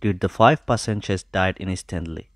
did the five passengers died instantly?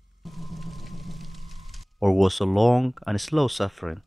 Or was a long and slow suffering?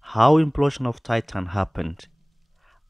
How implosion of Titan happened?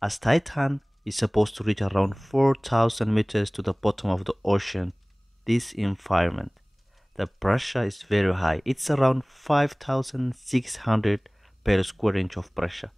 As Titan is supposed to reach around 4,000 meters to the bottom of the ocean, this environment, the pressure is very high. It's around 5,600 per square inch of pressure.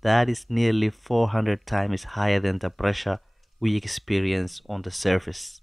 That is nearly 400 times higher than the pressure we experience on the surface.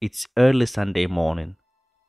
It's early Sunday morning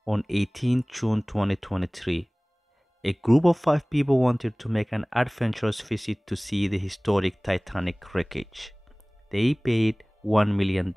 on 18 June 2023. A group of five people wanted to make an adventurous visit to see the historic Titanic wreckage. They paid $1 million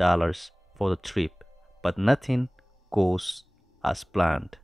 for the trip, but nothing goes as planned.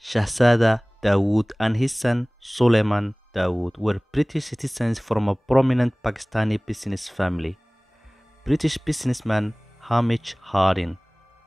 Shahzada Dawood and his son Suleiman Dawood were British citizens from a prominent Pakistani business family. British businessman Hamish Harding,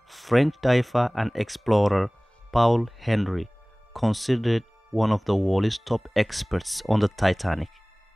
French diver and explorer Paul Henry, considered one of the world's top experts on the Titanic,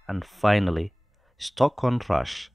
and finally, Stockton Rush,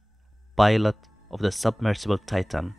pilot of the submersible Titan,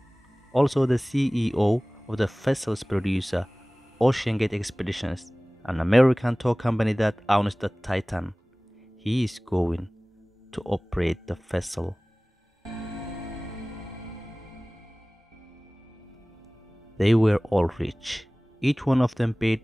also the CEO of the vessel's producer, OceanGate Expeditions, an American tow company that owns the Titan. He is going to operate the vessel. They were all rich. Each one of them paid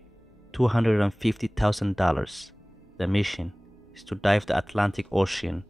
$250,000. The mission is to dive the Atlantic Ocean,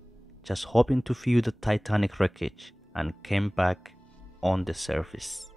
just hoping to view the Titanic wreckage and came back on the surface.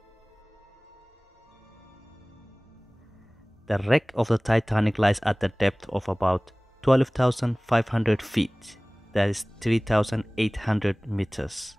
The wreck of the Titanic lies at the depth of about 12,500 feet, that is 3,800 meters.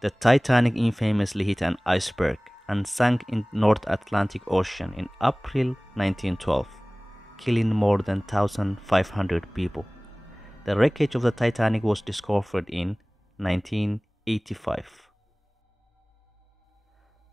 The Titanic infamously hit an iceberg and sank in North Atlantic Ocean in April 1912, killing more than 1,500 people. The wreckage of the Titanic was discovered in 1985.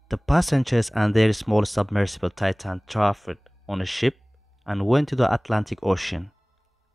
The passengers and their small submersible Titan traveled on a ship and went to the Atlantic Ocean,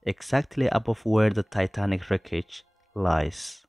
exactly above where the Titanic wreckage lies.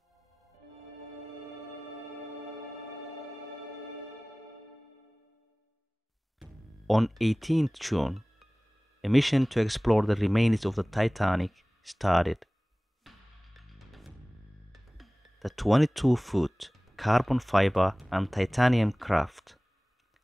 On 18th June, a mission to explore the remains of the Titanic started. The 22-foot carbon fiber and titanium craft,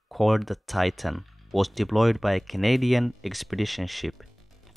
called the Titan, was deployed by a Canadian expedition ship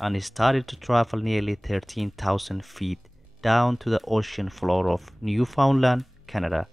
and it started to travel nearly 13,000 feet down to the ocean floor of Newfoundland, Canada.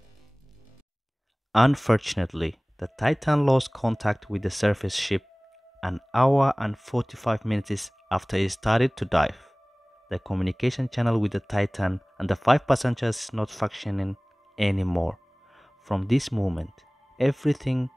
Unfortunately, the Titan lost contact with the surface ship an hour and 45 minutes after it started to dive. The communication channel with the Titan and the five passengers is not functioning anymore. From this moment, everything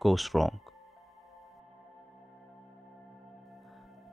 goes wrong.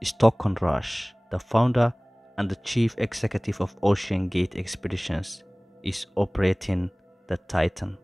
Stockton Rush, the founder and the chief executive of OceanGate Expeditions, is operating the Titan.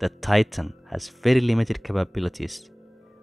The Titan has very limited capabilities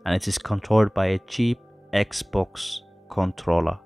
and it is controlled by a cheap Xbox controller.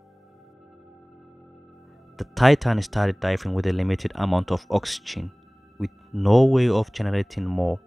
The Titan started diving with a limited amount of oxygen, no way of generating more.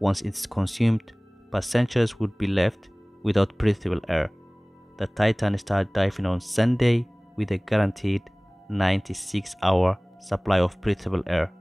Once it's consumed, passengers would be left without breathable air. The Titan started diving on Sunday with a guaranteed 96 hour supply of breathable air.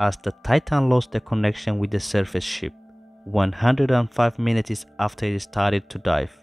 as the Titan lost the connection with the surface ship. 105 minutes after it started to dive,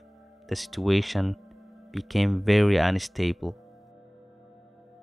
the situation became very unstable.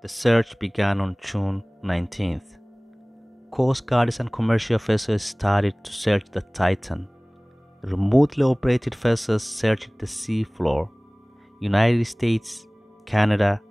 The search began on June 19th. Coast Guards and commercial vessels started to search the Titan. Remotely operated vessels searched the seafloor. United States, Canada,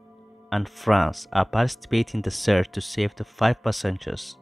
and France are participating in the search to save the five passengers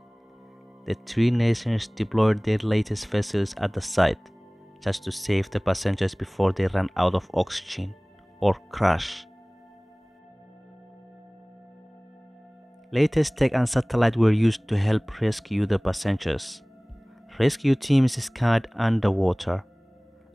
the three nations deployed their latest vessels at the site just to save the passengers before they ran out of oxygen or crash. Latest tech and satellite were used to help rescue the passengers. rescue teams scanned underwater,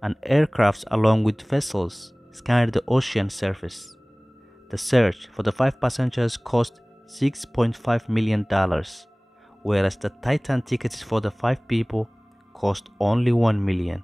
and aircrafts along with vessels scanned the ocean surface. The search for the five passengers cost $6.5 million, whereas the Titan tickets for the five people cost only 1 million.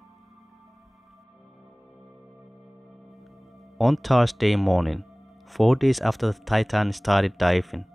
On Thursday morning, four days after the Titan started diving,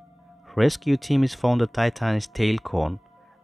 rescue teams found the Titan's tail cone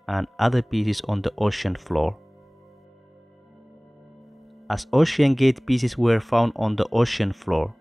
and other pieces on the ocean floor. As OceanGate pieces were found on the ocean floor,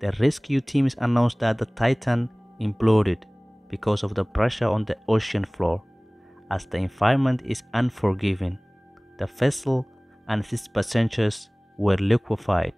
the rescue teams announced that the Titan imploded because of the pressure on the ocean floor. As the environment is unforgiving, the vessel and its passengers were liquefied.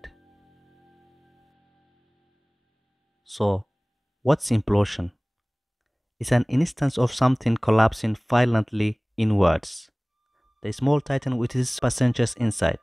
So, what's implosion? It's an instance of something collapsing violently inwards. The small Titan with its passengers inside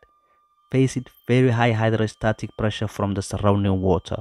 faced very high hydrostatic pressure from the surrounding water.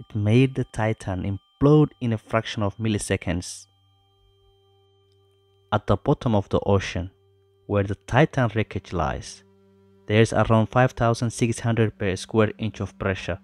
It made the Titan implode in a fraction of milliseconds. At the bottom of the ocean, where the Titan wreckage lies, there's around 5600 per square inch of pressure.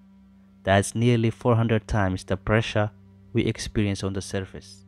That's nearly 400 times the pressure we experience on the surface.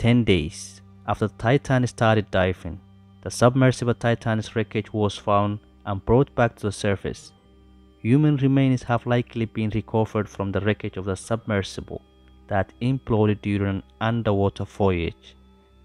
10 days after the Titan started diving, the submersible Titan's wreckage was found and brought back to the surface. Human remains have likely been recovered from the wreckage of the submersible that imploded during an underwater voyage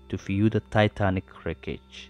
to view the Titanic wreckage.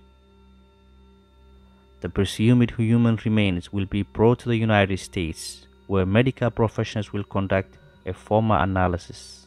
The presumed human remains will be brought to the United States where medical professionals will conduct a formal analysis.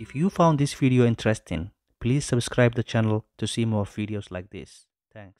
If you found this video interesting, please subscribe the channel to see more videos like this. Thanks.